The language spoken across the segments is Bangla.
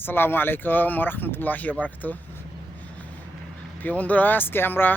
আসসালামু আলাইকুম রহমতুল্লাহি প্রিয় বন্ধুরা, আজকে আমরা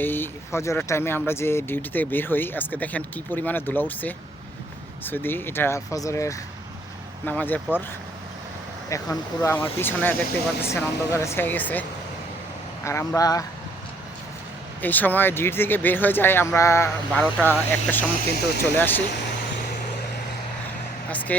এই ফজরের টাইমে আমরা যে ডিউটিতে বের হই, আজকে দেখেন কি পরিমাণে ধুলা উঠছে। যদি এটা ফজরের নামাজের পর। এখন পুরো আমার পিছনে দেখতে পাচ্ছেন অন্ধকারে ছেয়ে গেছে। আর আমরা এই সময় ডিউটি থেকে বের হয়ে যাই, আমরা বারোটা, একটার সময় কিন্তু চলে আসি। আজকে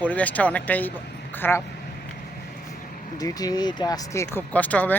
পরিবেশটা অনেকটাই খারাপ। ডিউটিটা আজকে খুব কষ্ট হবে।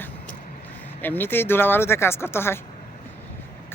এমনিতেই ধুলাবালুতে কাজ করতে হয়।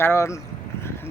কারণ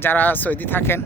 যারা সৌদি থাকেন,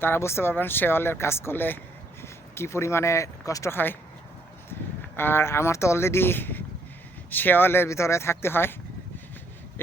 তারা বুঝতে পারবেন শেওয়ালের কাজ করলে কি পরিমাণে কষ্ট হয়। আর আমার তো অলরেডি শেওয়ালের ভিতরে থাকতে হয়।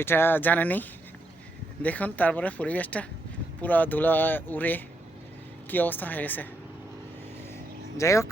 এটা জানেনি দেখুন তারপরে পরিবেশটা। পুরো ধুলা উড়ে কী অবস্থা হয়ে গেছে। যাই হোক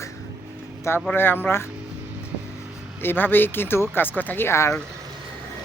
তারপরে আমরা এইভাবেই কিন্তু কাজ করে থাকি আর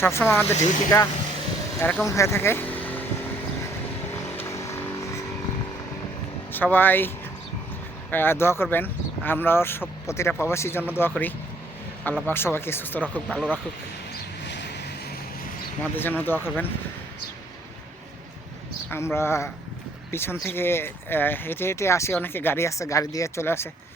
সবসময় আমাদের ডিউটিটা এরকম হয়ে থাকে। সবাই দোয়া করবেন। আমরাও সব প্রতিটা প্রবাসীর জন্য দোয়া করি। আল্লাহ পাক সবাইকে সুস্থ রাখুক, ভালো রাখুক। আমাদের জন্য দোয়া করবেন। আমরা পিছন থেকে হেঁটে হেঁটে আসি, অনেকে গাড়ি আসে গাড়ি দিয়ে চলে আসে।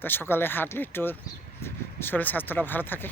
তো সকালে হাঁটলে একটু শরীর স্বাস্থ্যটা ভালো থাকে।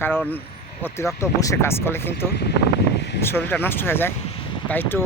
কারণ অতিরিক্ত বসে কাজ করলে কিন্তু শরীরটা নষ্ট হয়ে যায়। তাই একটু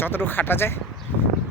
যতটুকু হাঁটা যায়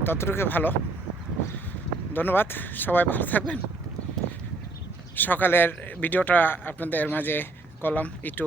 ততটুকু ভালো। ধন্যবাদ, সবাই ভালো থাকবেন। সকালের ভিডিওটা আপনাদের মাঝে করলাম, একটু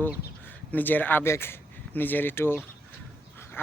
নিজের আবেগ, নিজের একটু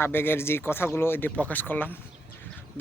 আবেগের যে কথাগুলো এটি প্রকাশ করলাম।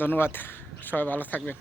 ধন্যবাদ, সবাই ভালো থাকবেন।